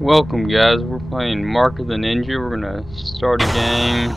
Welcome guys, we're playing Mark of the Ninja. We're gonna start a game.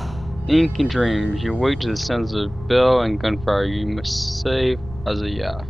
Ink and Dreams. You wait to the sounds of bell and gunfire. You must save Azai.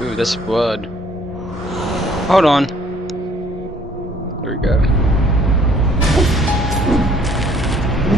Ooh, that's blood. Hold on. There we go.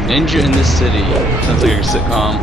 Ninja in the City. Sounds like a sitcom.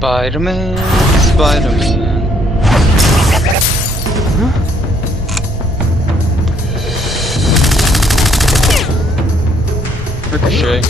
Spider-Man, Spider-Man. Huh? Ricochet.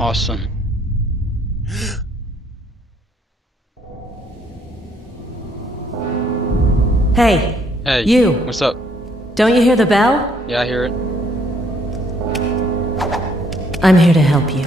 Awesome. Hey, Hey, You. What's up? don't you hear the bell? Yeah, I hear it. I'm here to help you.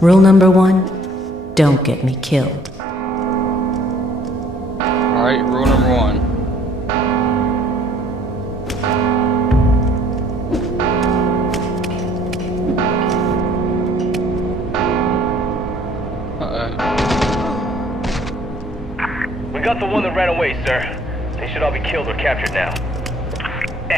Rule number one don't get me killed.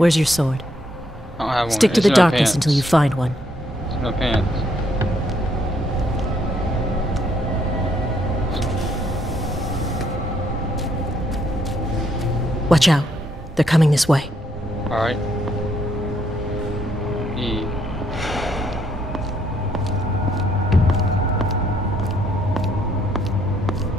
Where's your sword? I don't have one. Stick to It's the darkness pants. until you find one. It's my pants. Watch out. They're coming this way. Alright. E.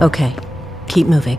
Okay, keep moving.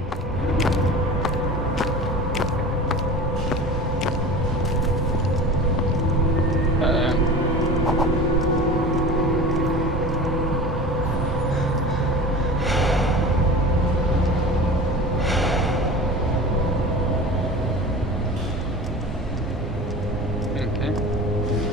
Okay.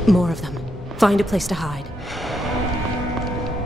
More of them. Find a place to hide.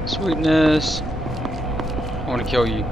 Sweetness. I want to kill you.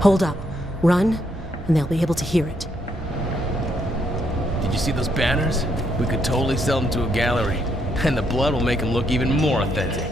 Hold up. Run, and they'll be able to hear it. Did you see those banners? We could totally sell them to a gallery. And the blood will make them look even more authentic.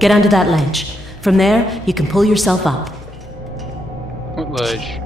Get under that ledge. From there, you can pull yourself up. What ledge?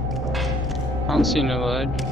I don't see no ledge.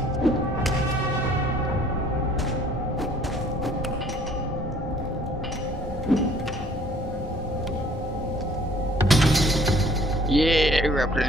This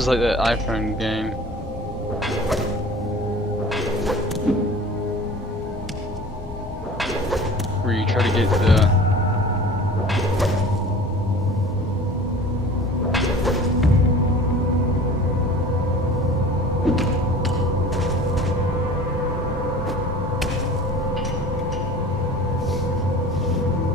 is like that iPhone game.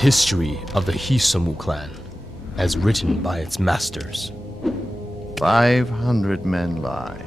History of the Hisomu clan, as written by its masters. Five hundred men lie,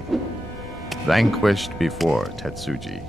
vanquished before Tetsuji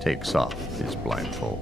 takes off his blindfold.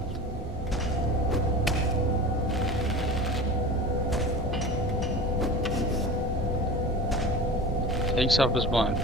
Takes off his blind.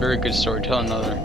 Very good story. Tell another.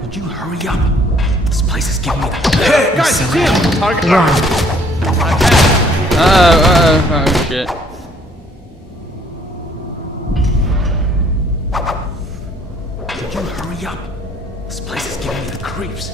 Would you hurry up? This place is giving me the. Hey, guys, see him! Oh, oh, oh, oh shit. Would you hurry up? This place is giving me the creeps.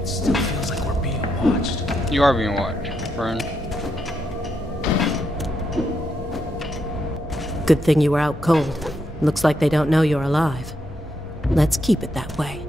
It still feels like we're being watched. You are being watched, friend. Good thing you were out cold. Looks like they don't know you're alive. Let's keep it that way.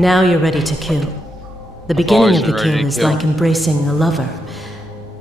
Now you're ready to kill. The beginning of the been kill is kill. like embracing a lover.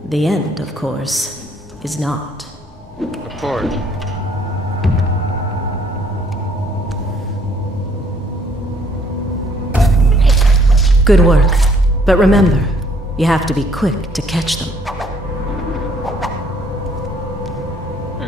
The end, of course, is not. Of course. Good work. But remember, you have to be quick to catch them.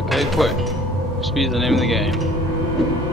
Okay, quick. Speed's the name of the game.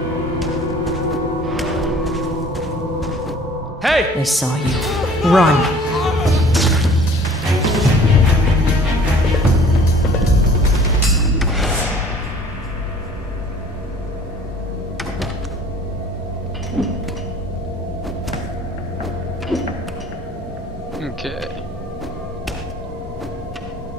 Hey! They saw you. Run.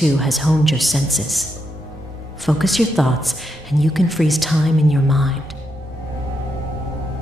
Tattoo has honed your senses. Focus your thoughts, and you can freeze time in your mind.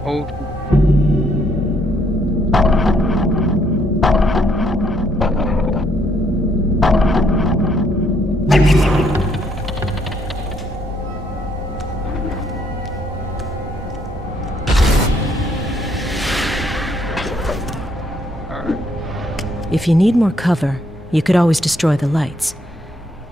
Hold. If you need more cover, you could always destroy the lights.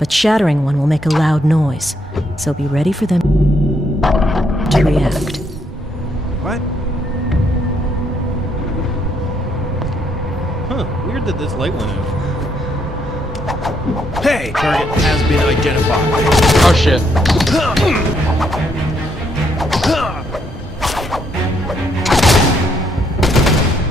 But shattering one will make a loud noise, so be ready for them to react. What? Huh, weird that this light went out. Hey! Target has been identified. Oh shit.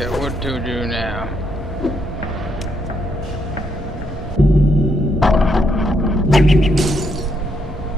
Okay, what do we do now?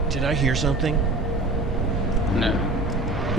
Did I hear something? No.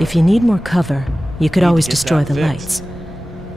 If you need more cover, you could always destroy the fixed. lights.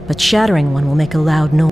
But shattering one will make a loud no-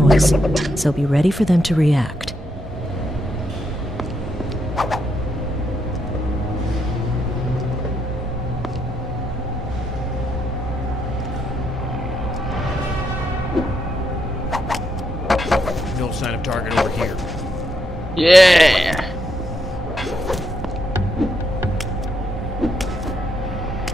noise, so be ready for them to react. Yeah!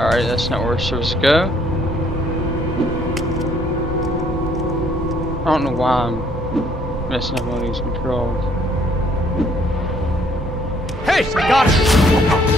Alright, that's not where we're supposed to go. I don't know why I'm messing up all these controls. Hey! Got it!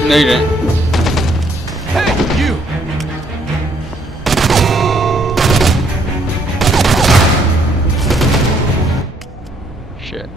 No, you didn't. Hey! You! Shit.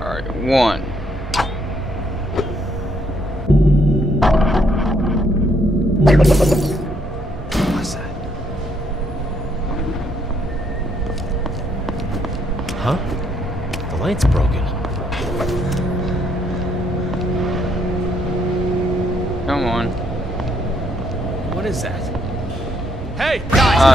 Alright, one.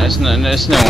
Him! No, it's not. It's no. One.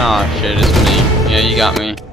Oh shit, it's me. Yeah, you got me.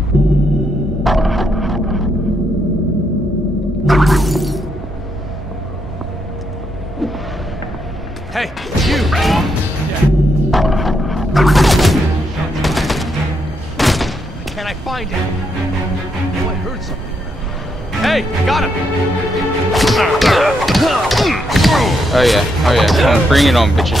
Yeah, oh yeah. Bring it on, bitches.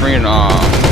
Bring it on.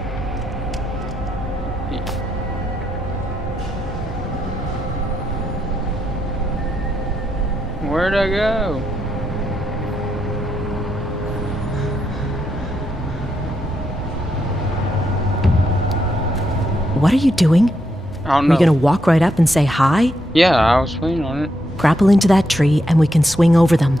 You doing? I don't Are know. you gonna walk right up and say hi? Yeah, I was waiting on it. Grapple into that tree and we can swing over them.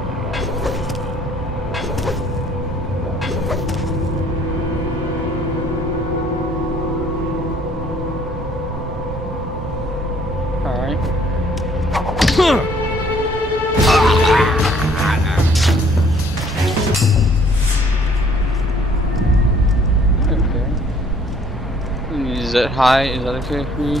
Is that high? Is that okay for you?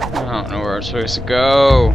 I don't know where I'm supposed to go.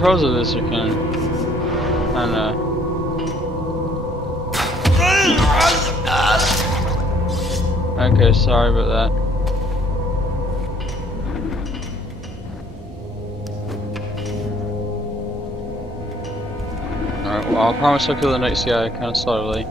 Controls of this of, kind of. Okay, sorry about that. Alright, well, I'll promise I'll kill the next guy kind of slowly.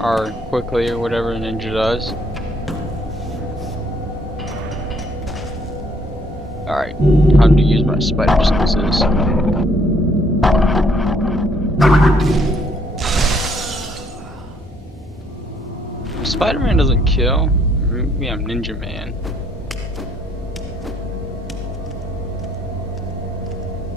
Or quickly, or whatever ninja does. Time to use my spider senses. Spider-Man doesn't kill. Maybe I'm Ninja Man.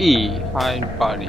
E, hide body.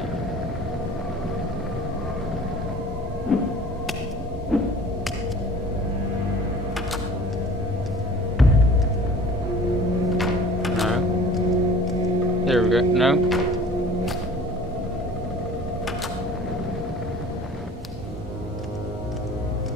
No.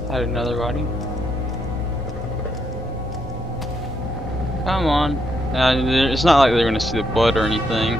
Hide another body. Come on. Uh, it's not like they're gonna see the blood or anything.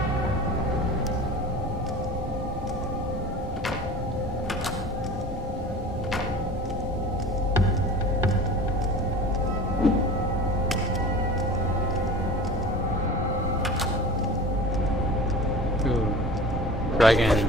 Dragon.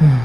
Hmm.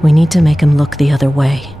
We need to make him look the other way.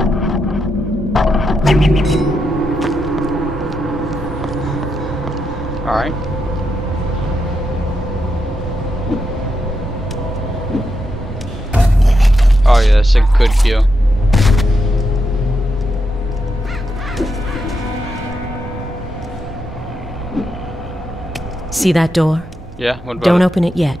See that door? Yeah, Don't it? open it yet.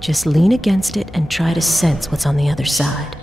Just lean against it and try to sense what's on the other side.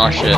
Oh shit.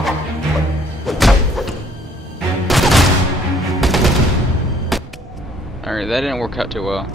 Alright, that didn't work out too well.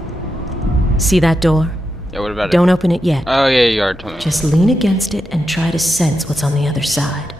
See that door? Yeah, what about it? Don't open it yet. Oh yeah, you me. Just lean against it and try to sense what's on the other side.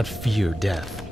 Not fear death.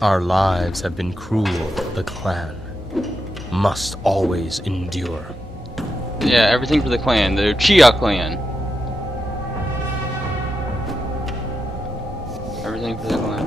Our lives have been cruel. The clan must always endure. Yeah, everything for the clan, the Chia clan. Everything for the clan.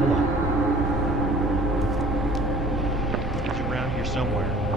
Hold on. He's around here somewhere.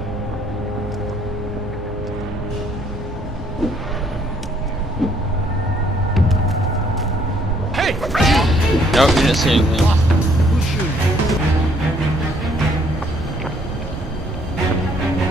Nope, you didn't see anything. Who's shooting?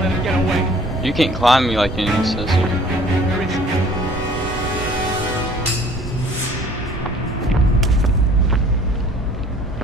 Let him get away. You can't climb me like any sissy. Where is he?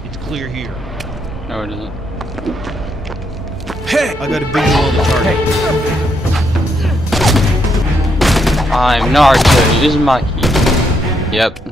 It's clear here. No, it isn't. Hey! I got a visual on the target. I'm Naruto, use my key. Yep,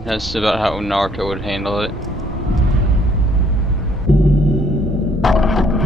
that's about how Naruto would handle it.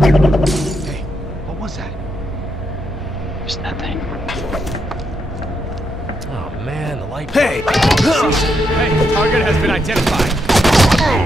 Hey, what was that? There's nothing. Oh man, the light. Hey! Hey, target has been identified.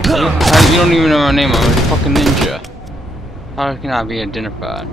You, how- you don't even know my name, I'm a fucking ninja. How can I be identified?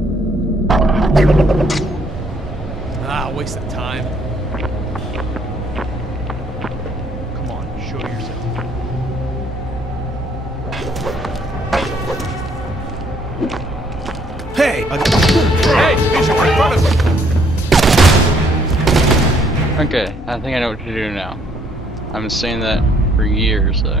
I've been saying that for years though.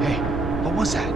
Hey, what was that?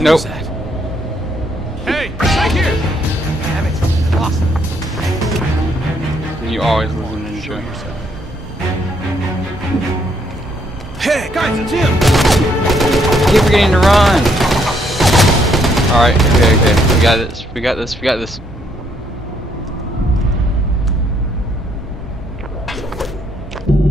Nope. We got this, we got this, we got this.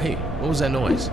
Hey, what was that noise?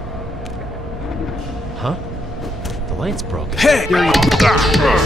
Huh? The light's broken. Hey! There you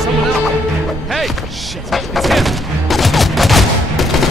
Someone else. Hey, shit, it's him.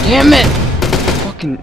Damn it! Fucking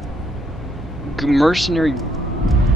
mercenary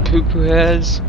poo poo heads.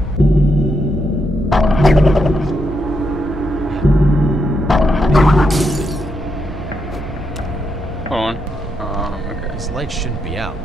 Hold on. Um, okay. These lights shouldn't be out.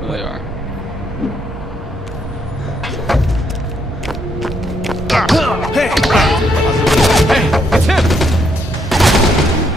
Well, they are. Hey! Hey! It's him!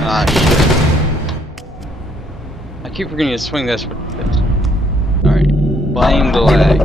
Ah, shit. I keep forgetting to swing this. Alright. Blame the lag.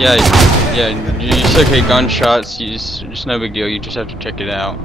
Yeah, yeah, you just okay gunshots, you just, just no big deal, you just have to check it out.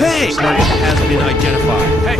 Hey! Target has been identified. Hey!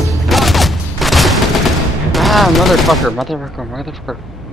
Ah, motherfucker, motherfucker, motherfucker.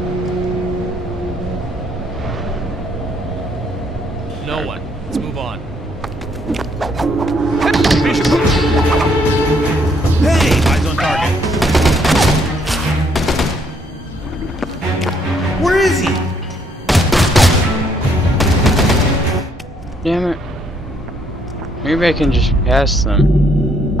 I can just pass them. Did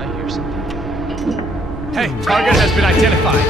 I hear something? Hey! Target has been identified.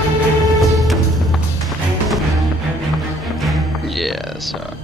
Yeah, so.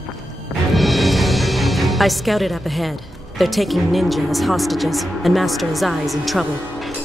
I scouted up ahead. They're taking Ninja as hostages, and Master Azai is in trouble.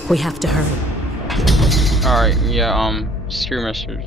We have to hurry. Alright, yeah, um, secure message.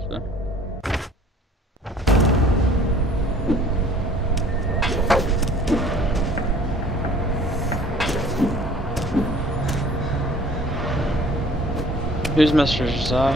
Uh, Mr. message is I?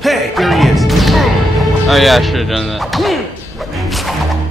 Hey! Here he is. Oh yeah, I should have done that.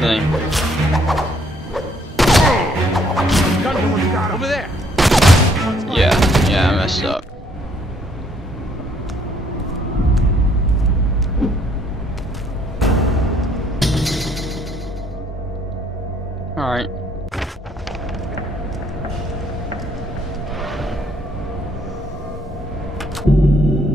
Thing. Over there. Yeah, yeah, I messed up.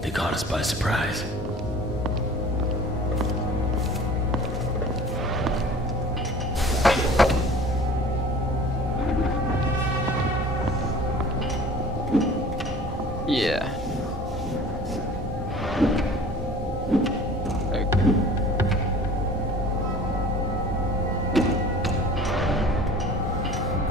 They caught us by surprise.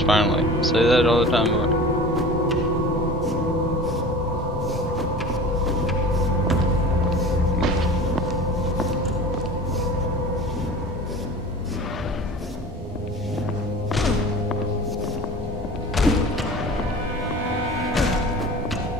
finally. Say that all the time.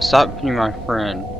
Stop being my friend.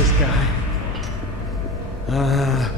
This guy? Uh,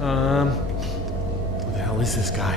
um, who the hell is this guy?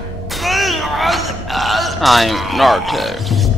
I'm Naruto.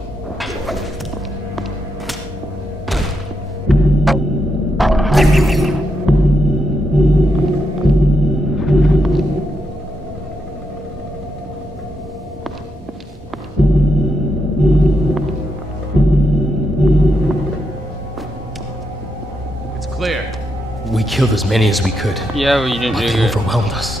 Many as we could, Yeah, but you didn't but do they good. overwhelmed us.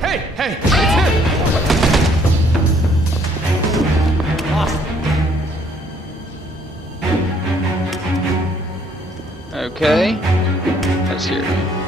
Hey, hey, it's him! Okay. Let's hear it.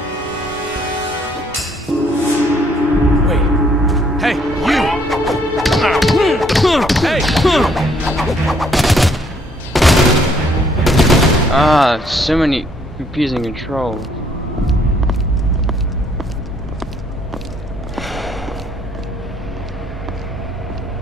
Hey, you! hey! Ah, so many confusing controls.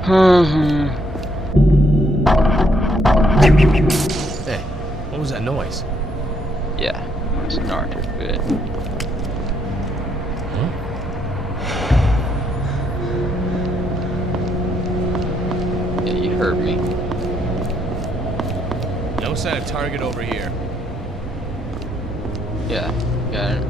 Hmm. Hey, what was that noise? yeah, it's Naruto bit. Yeah, heard me. No sign of target over here. Yeah, got it.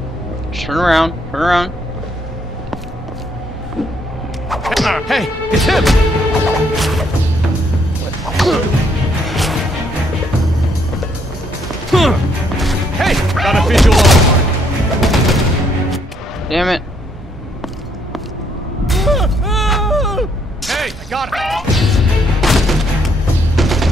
Turn around, turn around. Hey, it's him! Hey, got a visual on Damn it.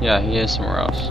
Yeah, he is somewhere else.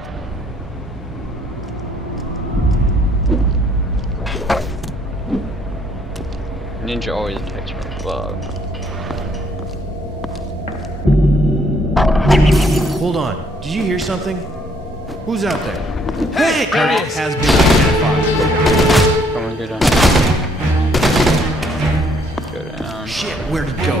Shit, where'd he go?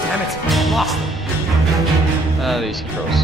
Damn it, lost them. Ah, uh, these controls.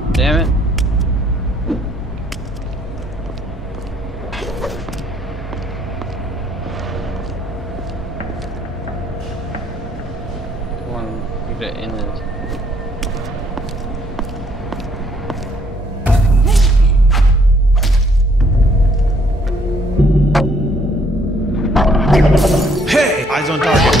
Hey! Eyes on target.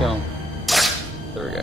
Go. There we go.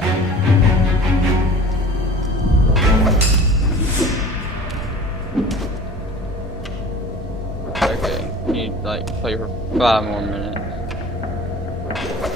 Okay, need like play for five more minutes.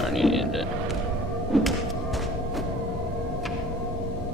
I need to end it.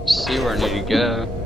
See where I need to go.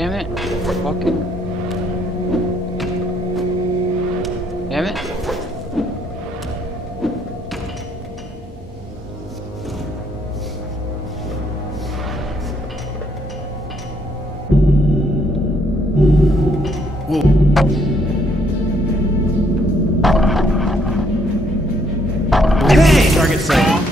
Damn it! Fucking.